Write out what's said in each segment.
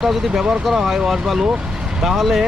যদি ব্যবহার করা হয় ওয়াশ বালু, তাহলে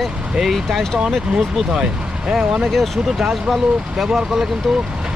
এই টাইলসটা অনেক মজবুত হয়। হ্যাঁ অনেকে শুধু ডাস বালু ব্যবহার করলে কিন্তু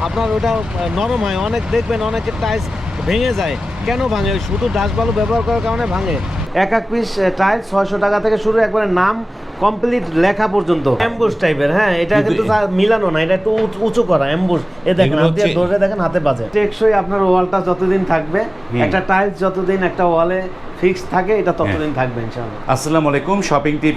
আপনার ওটা নরম হয়। অনেক দেখবেন অনেকের টাইলস ভেঙে যায়। কেন ভাঙে? শুধু ডাস বালু ব্যবহার করার কারণে ভাঙে। এক এক পিস টাইলস ছয়শো টাকা থেকে শুরু একবারে নাম কমপ্লিট লেখা পর্যন্ত। অ্যাম্বুশ টাইপের হ্যাঁ এটা কিন্তু মিলানো না এটা একটু উঁচু- করা অ্যাম্বুশ এ দেখেন দিয়ে ধরে দেখেন হাতে বাজে। টেকসই আপনার ওয়ালটা যতদিন থাকবে একটা টাইলস যতদিন একটা ওয়ালে ফিক্স থাকে এটা ততদিন থাকবে ইনশাআল্লাহ। আসসালামু আলাইকুম শপিং টিপ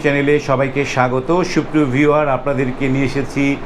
চ্যানেলে সবাইকে স্বাগত। সুপ্রিয় ভিউয়ার আপনাদেরকে নিয়ে এসেছি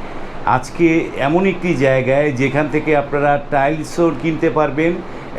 আজকে এমন একটি জায়গায় যেখান থেকে আপনারা টাইলসও কিনতে পারবেন।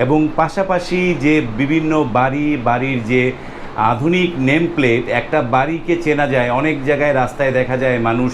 এবং পাশাপাশি যে বিভিন্ন বাড়ি, বাড়ির যে আধুনিক নেম প্লেট একটা বাড়িকে চেনা যায়, অনেক জায়গায় রাস্তায় দেখা যায় মানুষ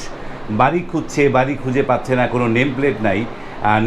বাড়ি খুঁজছে, বাড়ি খুঁজে পাচ্ছে না, কোনো নেম প্লেট নাই।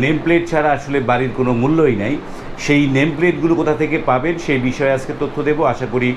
নেম প্লেট ছাড়া আসলে বাড়ির কোনো মূল্যই নাই। সেই নেম প্লেটগুলো কোথা থেকে পাবেন সেই বিষয়ে আজকে তথ্য দেব। আশা করি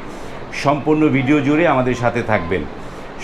সম্পূর্ণ ভিডিও জুড়ে আমাদের সাথে থাকবেন।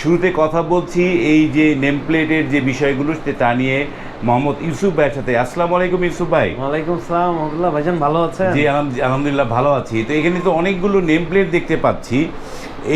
শুরুতে কথা বলছি এই যে নেম প্লেটের যে বিষয়গুলো তা নিয়ে মোহাম্মদ ইউসুফ ভাইয়ের সাথে। আসসালামু আলাইকুম ইউসুফ ভাই। ওয়ালাইকুম সালাম আব্দুল্লাহ ভাইজান ভালো আছেন? জি আলহামদুলিল্লাহ ভালো আছি। তো এখানে তো অনেকগুলো নেম প্লেট দেখতে পাচ্ছি।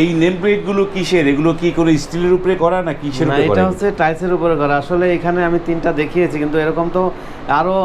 এই নেম প্লেটগুলো কিসের? এগুলো কি কোনো স্টিলের উপরে করা না কিসের উপরে এটা হচ্ছে টাইলসের উপরে করা। আসলে এখানে আমি তিনটা দেখিয়েছি কিন্তু এরকম তো আরও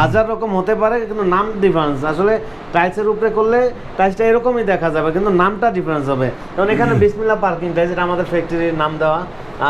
হাজার রকম হতে পারে কিন্তু নাম ডিফারেন্স আসলে টাইলসের উপরে করলে টাইলসটা এরকমই দেখা যাবে কিন্তু নামটা ডিফারেন্স হবে। কারণ এখানে বিসমিল্লা পার্কিং টাইলস এটা আমাদের ফ্যাক্টরির নাম দেওয়া।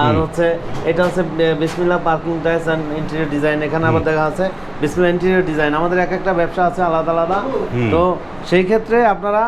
আর হচ্ছে এটা হচ্ছে Bismillah parking tiles and interior design এখানে আবার দেখা আছে বিসমিল্লা ইন্টেরিয়র ডিজাইন আমাদের এক একটা ব্যবসা আছে আলাদা আলাদা। তো সেই ক্ষেত্রে আপনারা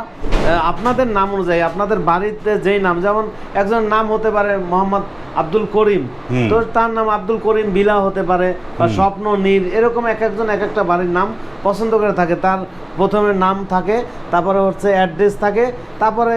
আপনাদের নাম অনুযায়ী আপনাদের বাড়িতে যেই নাম যেমন একজন নাম হতে পারে মোহাম্মদ আব্দুল করিম। তো তার নাম আব্দুল করিম বিলা হতে পারে বা স্বপ্ন নীল এরকম এক একজন এক একটা বাড়ির নাম পছন্দ করে থাকে। তার প্রথমে নাম থাকে তারপরে হচ্ছে অ্যাড্রেস থাকে তারপরে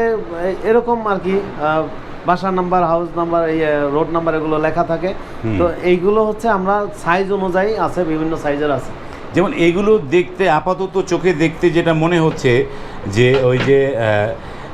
এরকম আর কি বাসা নাম্বার হাউস নাম্বার এই রোড নাম্বার এগুলো লেখা থাকে। তো এইগুলো হচ্ছে আমরা সাইজ অনুযায়ী আছে বিভিন্ন সাইজের আছে। যেমন এগুলো দেখতে আপাতত চোখে দেখতে যেটা মনে হচ্ছে যে ওই যে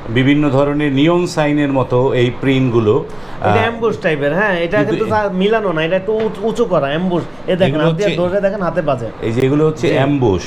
বিভিন্ন ধরনের নিয়ন সাইনের মতো এই প্রিন্টগুলো এটা অ্যাম্বুশ টাইপের হ্যাঁ এটা কিন্তু মিলানো না এটা একটু উঁচু- করা অ্যাম্বুশ এ দেখেন হচ্ছে- ধরে দেখেন হাতে বাজে। এই যে এগুলো হচ্ছে অ্যাম্বুশ।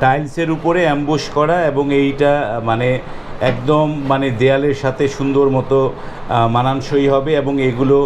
টাইলসের উপরে অ্যাম্বুশ করা এবং এইটা মানে একদম মানে দেয়ালের সাথে সুন্দর মতো মানানসই হবে এবং এগুলো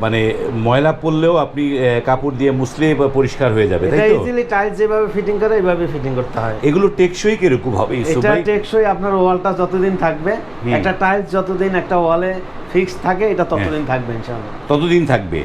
মানে ময়লা পড়লেও আপনি কাপড় দিয়ে মুসলে পরিষ্কার হয়ে যাবে তাই তো? ইজিলি টাইলস যেভাবে ফিটিং করে এইভাবে ফিটিং করতে হয়। এগুলো টেকসই কীরকম হবে এটা টেকসই আপনার ওয়ালটা যতদিন থাকবে একটা টাইলস যতদিন একটা ওয়ালে ফিক্স থাকে এটা ততদিন থাকবে ইনশাআল্লাহ। ততদিন থাকবে।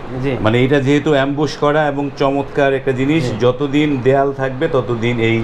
মানে এটা যেহেতু অ্যাম্বুশ করা এবং চমৎকার একটা জিনিস যতদিন দেয়াল থাকবে ততদিন এই।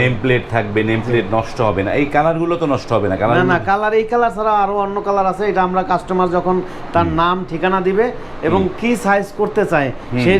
নেম প্লেট থাকবে নেম প্লেট নষ্ট হবে না। এই কালারগুলো তো নষ্ট হবে না। কালার না কালার এই কালার ছাড়া আরও অন্য কালার আছে। এটা আমরা কাস্টমার যখন তার নাম ঠিকানা দিবে এবং কি সাইজ করতে চায়। সেই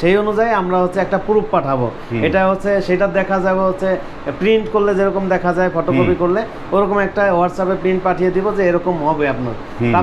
সেই অনুযায়ী আমরা হচ্ছে একটা প্রুফ পাঠাবো। এটা হচ্ছে সেটা দেখা যাবে হচ্ছে প্রিন্ট করলে যেরকম দেখা যায় ফটোকপি করলে ওরকম একটা হোয়াটসঅ্যাপে প্রিন্ট পাঠিয়ে দিব যে এরকম হবে আপনার।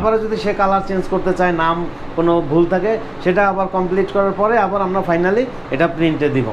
তারপরে যদি সে কালার চেঞ্জ করতে চায়, নাম কোনো ভুল থাকে, সেটা আবার কমপ্লিট করার পরে আবার আমরা ফাইনালি এটা প্রিন্টে দিব।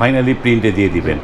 ফাইনালি প্রিন্টে দিয়ে দিবেন।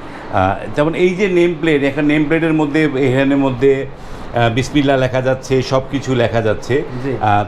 যেমন এই যে নেম প্লেট একটা নেম প্লেটের মধ্যে, এখানের মধ্যে বিসমিল্লা লেখা যাচ্ছে সব কিছু লেখা যাচ্ছে।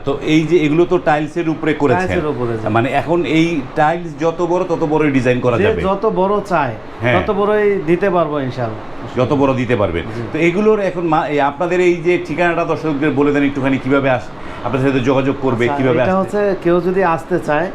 তো এই যে এগুলো তো টাইলসের উপরে করেছেন। জি। মানে এখন এই টাইলস যত বড় তত বড় ডিজাইন করা যাবে। যত বড় চায় হ্যাঁ। তত বড়ই দিতে পারব ইনশাআল্লাহ। যত বড় দিতে পারবেন। তো এগুলোর এখন আপনাদের এই যে ঠিকানাটা দর্শকদের বলে দেন একটুখানি কীভাবে আস আপনাদের সাথে যোগাযোগ করবে আচ্ছা, কীভাবে এটা হচ্ছে কেউ যদি আসতে চায়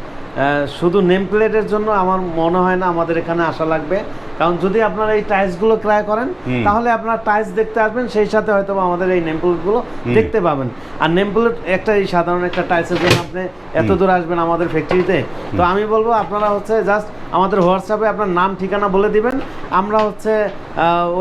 শুধু নেম প্লেটের জন্য আমার মনে হয় না আমাদের এখানে আসা লাগবে। কারণ যদি আপনারা এই টাইলসগুলো ক্রয় করেন তাহলে আপনার টাইলস দেখতে আসবেন সেই সাথে হয়তো আমাদের এই নেম প্লেটগুলো দেখতে পাবেন। আর নেম প্লেট একটা এই সাধারণ একটা টাইলসের জন্য আপনি এত দূর আসবেন আমাদের ফ্যাক্টরিতে তো। আমি বলব আপনারা হচ্ছে জাস্ট আমাদের হোয়াটসঅ্যাপে আপনার নাম ঠিকানা বলে দিবেন। আমরা হচ্ছে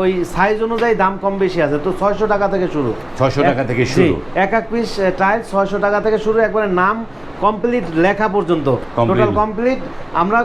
ওই সাইজ অনুযায়ী দাম কম বেশি আছে। তো ছয়শো টাকা থেকে শুরু। 600 টাকা থেকে শুরু। এক এক পিস টাইলস ছয়শো টাকা থেকে শুরু। একবারে নাম কমপ্লিট লেখা পর্যন্ত। টোটাল কমপ্লিট আমরা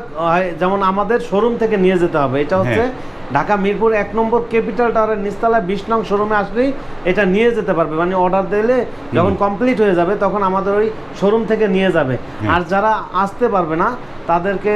যেমন আমাদের শোরুম থেকে নিয়ে যেতে হবে। এটা হচ্ছে হ্যাঁ। ঢাকা মিরপুর এক নম্বর ক্যাপিটাল টাওয়ারের নিচতলায় বিশ নং শোরুমে আসলেই এটা নিয়ে যেতে পারবে। মানে অর্ডার দিলে যখন কমপ্লিট হয়ে যাবে তখন আমাদের ওই শোরুম থেকে নিয়ে যাবে। আর যারা আসতে পারবে না তাদেরকে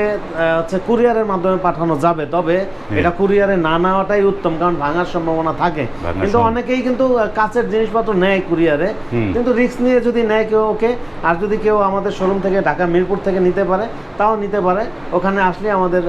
হচ্ছে কুরিয়ারের মাধ্যমে পাঠানো যাবে তবে এটা কুরিয়ারে না নেওয়াটাই উত্তম কারণ ভাঙার সম্ভাবনা থাকে। কিন্তু অনেকেই কিন্তু কাছের জিনিসপত্র নেয় কুরিয়ারে কিন্তু রিস্ক নিয়ে যদি নেয় কেউ ওকে আর যদি কেউ আমাদের শোরুম থেকে ঢাকা মিরপুর থেকে নিতে পারে তাও নিতে পারে। ওখানে আসলে আমাদের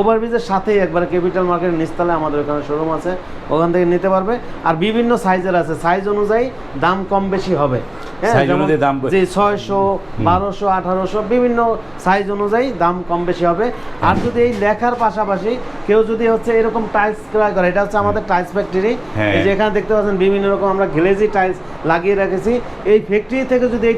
ওভারব্রিজের সাথেই একবারে ক্যাপিটাল মার্কেটের নিচতলে আমাদের ওখানে শোরুম আছে ওখান থেকে নিতে পারবে। আর বিভিন্ন সাইজের আছে সাইজ অনুযায়ী দাম কম বেশি হবে। হ্যাঁ, অনুযায়ী দাম যে ছয়শো বারোশো আঠারোশো বিভিন্ন সাইজ অনুযায়ী দাম কম বেশি হবে। আর যদি এই লেখার পাশাপাশি কেউ যদি হচ্ছে এরকম টাইলস ক্রয় করে এটা হচ্ছে আমাদের টাইলস ফ্যাক্টরি হ্যাঁ। যে এখানে দেখতে পাচ্ছেন বিভিন্ন রকম আমরা গ্লেজি টাইলস লাগিয়ে রেখেছি। এই ফ্যাক্টরি থেকে যদি এই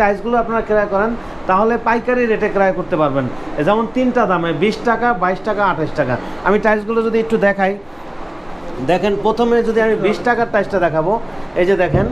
টাইলসগুলো আপনারা ক্রয় করেন তাহলে পাইকারি রেটে ক্রয় করতে পারবেন। যেমন তিনটা দামে বিশ টাকা বাইশ টাকা আঠাশ টাকা। আমি টাইলসগুলো যদি একটু দেখাই দেখেন প্রথমে যদি আমি বিশ টাকার টাইসটা দেখাবো এই যে দেখেন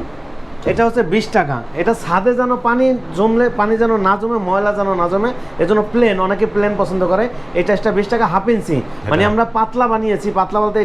এটা হচ্ছে বিশ টাকা। এটা ছাদে যেন পানি জমলে পানি যেন না জমে ময়লা যেন না জমে এজন্য প্লেন অনেকে প্লেন পছন্দ করে। এই টাইসটা বিশ টাকা হাফ ইঞ্চি। মানে আমরা পাতলা বানিয়েছি পাতলা বলতে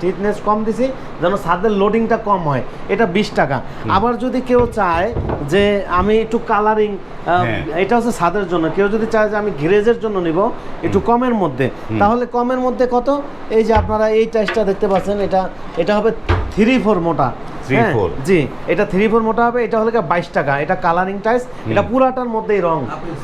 থিকনেস কম দিছি যেন ছাদের লোডিংটা কম হয়। এটা বিশ টাকা। আবার যদি কেউ চায় যে আমি একটু কালারিং হ্যাঁ। এটা হচ্ছে ছাদের জন্য। কেউ যদি চায় যে আমি গ্রেজের জন্য নিব একটু কমের মধ্যে। তাহলে কমের মধ্যে কত? এই যে আপনারা এই টাইসটা দেখতে পাচ্ছেন এটা এটা হবে থ্রি ফোর মোটা। 3 হ্যাঁ, 4 জি এটা থ্রি ফোর মোটা হবে এটা হলে বাইশ টাকা এটা কালারিং টাইস এটা পুরাটার মধ্যেই রং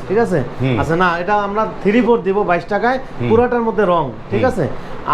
ঠিক আছে? আচ্ছা না এটা আমরা থ্রি ফোর দিব বাইশ টাকায় পুরাটার মধ্যে রং ঠিক আছে?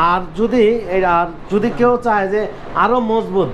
আর যদি আর যদি কেউ চায় যে আরও মজবুত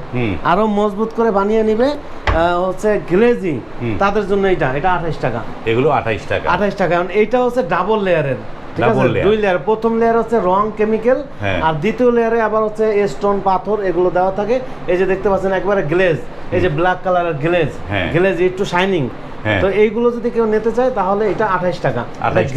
আরও মজবুত করে বানিয়ে নিবে আহ, হচ্ছে গ্লেজি তাদের জন্য এটা এটা আঠাইশ টাকা। এগুলো আঠাইশ টাকা। আঠাইশ টাকা এইটা হচ্ছে ডাবল লেয়ারের ঠিক আছে? দুই লেয়ার প্রথম লেয়ার হচ্ছে রং কেমিক্যাল। আর দ্বিতীয় লেয়ারে আবার হচ্ছে স্টোন পাথর এগুলো দেওয়া থাকে। এই যে দেখতে পাচ্ছেন একবারে গ্লেজ এই যে ব্ল্যাক কালারের গ্লেজ। গ্লেজ একটু শাইনিং হ্যাঁ। তো এইগুলো যদি কেউ নিতে চায় তাহলে এটা আঠাইশ টাকা।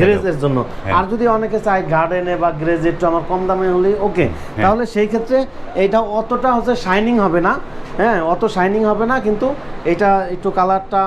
গ্রেজের জন্য। হ্যাঁ। আর যদি অনেকে চায় গার্ডেনে বা গ্রেজ একটু আমার কম দামে হলে ওকে হ্যাঁ। তাহলে সেই ক্ষেত্রে এটা অতটা হচ্ছে শাইনিং হবে না। হ্যাঁ অত শাইনিং হবে না কিন্তু এটা একটু কালারটা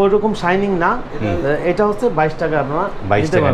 ওই রকম শাইনিং না। এটা হচ্ছে বাইশ টাকা আপনারা 22 নিতে টাকা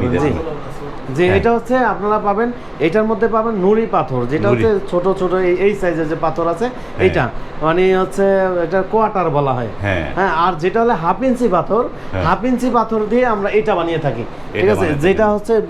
যে হ্যাঁ। এটা হচ্ছে আপনারা পাবেন এটার মধ্যে পাবেন নুড়ি পাথর যেটা হচ্ছে ছোট ছোট এই- সাইজের যে পাথর আছে এইটা। মানে হচ্ছে এটা কোয়ার্টার বলা হয়। হ্যাঁ। হ্যাঁ আর যেটা হলে হাফ ইঞ্চি পাথর হ্যাঁ। হাফ ইঞ্চি পাথর দিয়ে আমরা এটা বানিয়ে থাকি। ঠিক আছে? যেটা হচ্ছে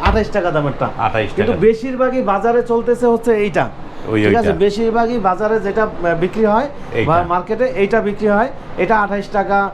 আঠাইশ টাকা দামেরটা। 28 কিন্তু বেশিরভাগই বাজারে চলতেছে হচ্ছে এইটা। ঠিক আছে? বেশিরভাগই বাজারে যেটা বিক্রি হয় বা মার্কেটে এইটা বিক্রি হয়। এটা আঠাইশ টাকা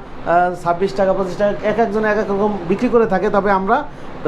ছাব্বিশ টাকা পঁচিশ টাকা এক একজন এক এক রকম বিক্রি করে থাকে তবে আমরা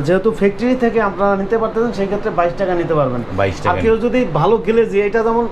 যেহেতু ফ্যাক্টরি থেকে আপনারা নিতে পারতেছেন সেই ক্ষেত্রে বাইশ টাকা নিতে পারবেন। 22 আর টাকা কেউ যদি ভালো গেলেজি এটা যেমন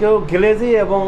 কেউ গেলেজি এবং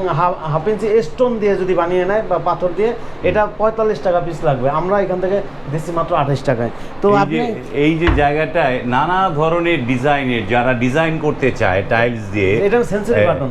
হাফ ইঞ্চি স্টোন দিয়ে যদি বানিয়ে নেয় বা পাথর দিয়ে এটা পঁয়তাল্লিশ টাকা পিস লাগবে। আমরা এখান থেকে দিচ্ছি মাত্র আঠাইশ টাকায়। তো আপনি এই যে জায়গাটায় নানা ধরনের ডিজাইনের যারা ডিজাইন করতে চায় টাইলস দিয়ে এটা সেন্সরি বাটন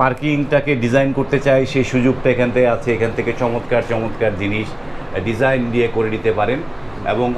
পার্কিংটাকে ডিজাইন করতে চায় সেই সুযোগটা এখান থেকে আছে এখান থেকে চমৎকার চমৎকার জিনিস ডিজাইন দিয়ে করে নিতে পারেন। এবং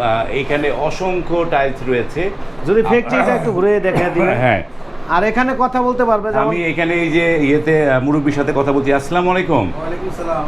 এখানে অসংখ্য টাইলস রয়েছে। যদি ফ্যাক্টরিটা একটু ঘুরে দেখা দিই। হ্যাঁ। আর এখানে কথা বলতে পারবে আমি এখানে এই যে ইয়েতে মুরব্বীর সাথে কথা বলছি। আসসালামু আলাইকুম। ওয়ালাইকুম আসসালাম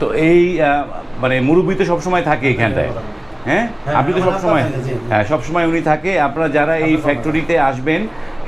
তো এই আহ, মানে মুরব্বী তো সবসময় থাকে এখানটায়। হ্যাঁ? হ্যাঁ, আপনি তো সবসময়। হ্যাঁ সবসময় উনি থাকে। আপনারা যারা এই ফ্যাক্টরিতে আসবেন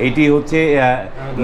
এটি হচ্ছে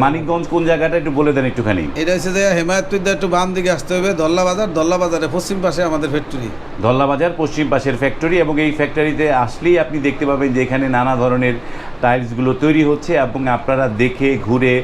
মানিকগঞ্জ কোন জায়গাটা একটু বলে দেন একটুখানি। এটা হচ্ছে যে হেমায়তুদ্দা একটু বাম দিকে আসতে হবে দল্লা বাজার। দল্লা বাজারে পশ্চিম পাশে আমাদের ফ্যাক্টরি ধল্লাবাজার পশ্চিম পাশের ফ্যাক্টরি এবং এই ফ্যাক্টরিতে আসলেই আপনি দেখতে পাবেন যে এখানে নানা ধরনের টাইলসগুলো তৈরি হচ্ছে এবং আপনারা দেখে ঘুরে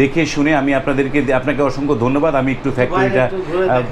দেখে শুনে আমি আপনাদেরকে আপনাকে অসংখ্য ধন্যবাদ। আমি একটু ফ্যাক্টরিটা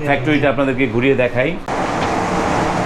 ফ্যাক্টরিটা আপনাদেরকে ঘুরিয়ে দেখাই।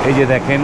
এই যে দেখেন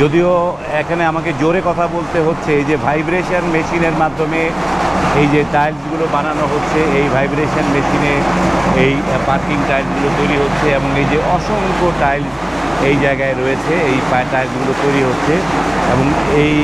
যদিও এখানে আমাকে জোরে কথা বলতে হচ্ছে, এই যে ভাইব্রেশন মেশিনের মাধ্যমে এই যে টাইলসগুলো বানানো হচ্ছে, এই ভাইব্রেশন মেশিনে এই পার্কিং টাইলসগুলো তৈরি হচ্ছে এবং এই যে অসংখ্য টাইলস এই জায়গায় রয়েছে, এই টাইলসগুলো তৈরি হচ্ছে এবং এই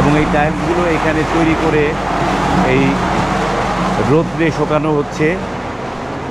এবং এই টাইলসগুলো এখানে তৈরি করে এই রোদ্রে শুকানো হচ্ছে।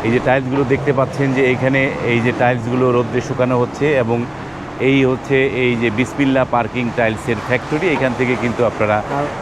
এই যে টাইলসগুলো দেখতে পাচ্ছেন যে এখানে এই যে টাইলসগুলো রোদ্রে শুকানো হচ্ছে এবং এই হচ্ছে এই যে বিসমিল্লা পার্কিং টাইলসের ফ্যাক্টরি এখান থেকে কিন্তু আপনারা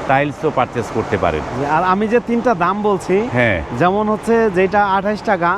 টাইলসও পারচেস করতে পারেন। আর আমি যে তিনটা দাম বলছি হ্যাঁ। যেমন হচ্ছে যেটা আঠাইশ টাকা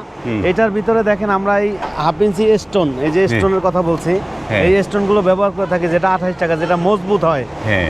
এটার ভিতরে দেখেন আমরা এই হাফ ইঞ্চি স্টোন এই যে স্টোনের কথা বলছি হ্যাঁ। এই স্টোনগুলো ব্যবহার করে থাকি যেটা আঠাইশ টাকা যেটা মজবুত হয় হ্যাঁ।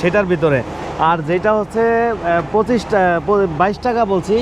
সেটার ভিতরে। আর যেটা হচ্ছে পঁচিশ বাইশ টাকা বলছি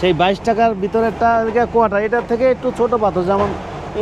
সেই বাইশ টাকার ভিতরেরটা কোয়াটা এটার থেকে একটু ছোট পাথর যেমন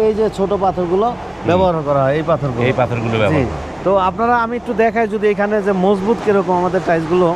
এই যে ছোট পাথরগুলো ব্যবহার করা হয় এই পাথরগুলো। এই পাথরগুলো ব্যবহার তো আপনারা আমি একটু দেখাই যদি এখানে যে মজবুত কীরকম আমাদের টাইলসগুলো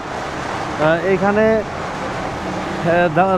এইখানে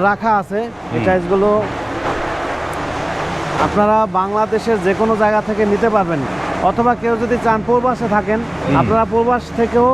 রাখা আছে এই টাইলসগুলো। আপনারা বাংলাদেশের যে কোনো জায়গা থেকে নিতে পারবেন। অথবা কেউ যদি চান প্রবাসে থাকেন আপনারা প্রবাস থেকেও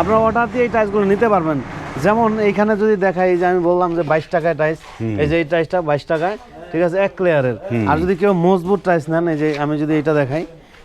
আপনারা অর্ডার দিয়ে এই টাইলসগুলো নিতে পারবেন। যেমন এইখানে যদি দেখাই যে আমি বললাম যে বাইশ টাকায় টাইলস এই যে এই টাইলসটা বাইশ টাকায় ঠিক আছে? এক লেয়ারের আর যদি কেউ মজবুত টাইস নেন এই যে আমি যদি এটা দেখাই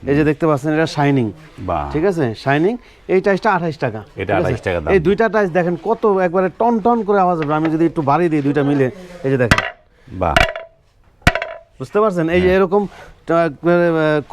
এই যে দেখতে পাচ্ছেন এটা শাইনিং ঠিক আছে? শাইনিং এই টাইসটা আঠাইশ টাকা। এটা আঠাইশ টাকা এই দুইটা টাইস দেখেন কত একবারে টন টন করে আওয়াজ হবে। আমি যদি একটু বাড়িয়ে দিই দুইটা মিলে এই যে দেখেন। বা বুঝতে পারছেন? এই। যে এরকম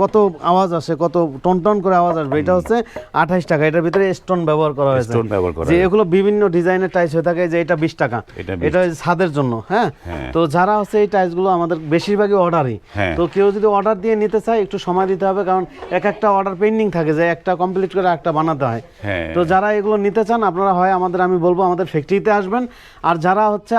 কত আওয়াজ আসে কত টন টন করে আওয়াজ আসবে। এটা হচ্ছে আঠাইশ টাকা। এটার ভিতরে স্টোন ব্যবহার করা হয়েছে। Stone ব্যবহার করা যে এগুলো বিভিন্ন ডিজাইনের টাইস হয়ে থাকে যে এটা বিশ টাকা। এটা 20 হচ্ছে ছাদের জন্য হ্যাঁ? হ্যাঁ। তো যারা হচ্ছে এই টাইসগুলো আমাদের বেশিরভাগই অর্ডারই হ্যাঁ। তো কেউ যদি অর্ডার দিয়ে নিতে চায় একটু সময় দিতে হবে কারণ এক একটা অর্ডার পেন্ডিং থাকে যে একটা কমপ্লিট করে একটা বানাতে হয়। হ্যাঁ। তো যারা এগুলো নিতে চান আপনারা হয় আমাদের আমি বলব আমাদের ফ্যাক্টরিতে আসবেন। আর যারা হচ্ছে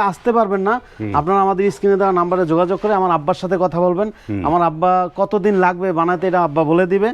আসতে পারবেন না আপনারা আমাদের স্ক্রিনে দেওয়া নাম্বারে যোগাযোগ করে আমার আব্বার সাথে কথা বলবেন। আমার আব্বা কতদিন লাগবে বানাতে এটা আব্বা বলে দিবে।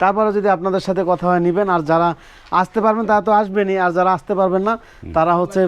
তারপরে যদি আপনাদের সাথে কথা হয় নেবেন আর যারা আসতে পারবেন তারা তো আসবেনই আর যারা আসতে পারবেন না তারা হচ্ছে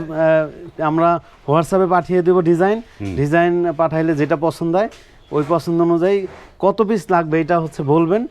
আমরা হোয়াটসঅ্যাপে পাঠিয়ে দেবো ডিজাইন। ডিজাইন পাঠাইলে যেটা পছন্দ হয় ওই পছন্দ অনুযায়ী কত পিস লাগবে এটা হচ্ছে বলবেন।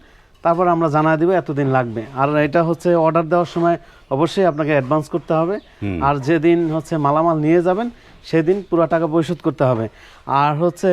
তারপর আমরা জানা দিব এতদিন লাগবে। আর এটা হচ্ছে অর্ডার দেওয়ার সময় অবশ্যই আপনাকে অ্যাডভান্স করতে হবে। আর যেদিন হচ্ছে মালামাল নিয়ে যাবেন সেদিন পুরো টাকা পরিশোধ করতে হবে। আর হচ্ছে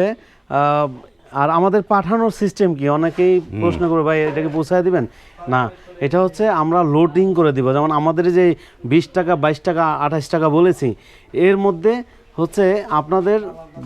আর আমাদের পাঠানোর সিস্টেম কি? অনেকেই প্রশ্ন করে ভাই এটাকে পৌঁছায় দিবেন? না এটা হচ্ছে আমরা লোডিং করে দিব। যেমন আমাদের যে বিশ টাকা বাইশ টাকা আঠাশ টাকা বলেছি এর মধ্যে হচ্ছে আপনাদের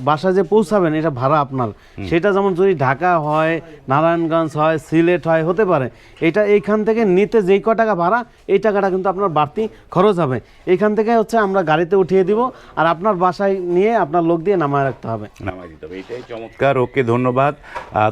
বাসায় যে পৌঁছাবেন এটা ভাড়া আপনার। সেটা যেমন যদি ঢাকা হয় নারায়ণগঞ্জ হয় সিলেট হয় হতে পারে এটা এইখান থেকে নিতে যেই ক টাকা ভাড়া এই টাকাটা কিন্তু আপনার বাড়তি খরচ হবে। এইখান থেকে হচ্ছে আমরা গাড়িতে উঠিয়ে দিব আর আপনার বাসায় নিয়ে আপনার লোক দিয়ে নামায় রাখতে হবে। নামাই দিতে হবে এইটাই চমৎকার। ওকে ধন্যবাদ।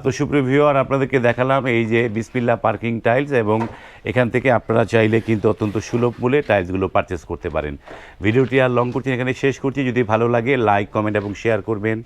তো সুপ্রিয় আর আপনাদেরকে দেখালাম এই যে বিসমিল্লা পার্কিং টাইলস এবং এখান থেকে আপনারা চাইলে কিন্তু অত্যন্ত সুলভ মূল্যে টাইলসগুলো পারচেস করতে পারেন। ভিডিওটি আর লং করছি এখানে শেষ করছি। যদি ভালো লাগে লাইক কমেন্ট এবং শেয়ার করবেন।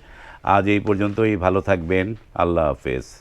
আজ এই পর্যন্তই, ভালো থাকবেন। আল্লাহ হাফেজ।